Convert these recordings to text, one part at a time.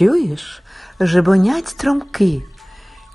Чуєш, жебонять стромки,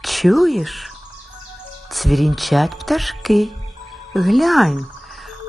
чуєш, цвірінчать пташки. Глянь,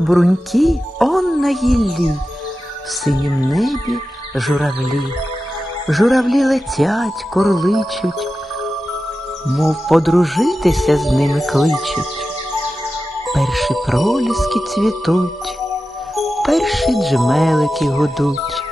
бруньки он на гіллі, в синім небі журавлі. Журавлі летять, корличуть, мов подружитися з ними кличуть. Перші проліски цвітуть, перші джмелики гудуть.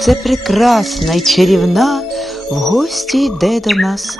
Це прекрасна й чарівна, в гості йде до нас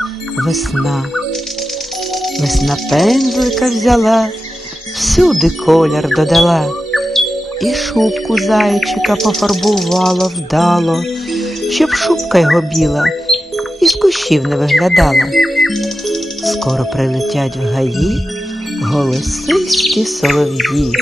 весна. Весна пензлика взяла, всюди колір додала, і шубку зайчика пофарбувала вдало, щоб шубка його біла із кущів не виглядала. Скоро прилетять в гаї голосисті солов'ї,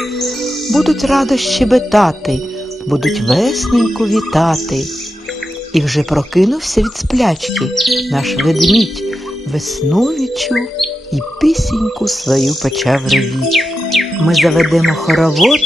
будуть радо щебетати, будуть весненьку вітати. І вже прокинувся від сплячки наш ведмідь, весну відчув і пісеньку свою почав ревіть. Ми заведемо хоровод,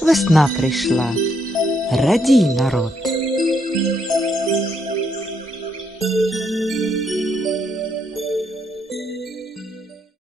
весна прийшла. Радій народ.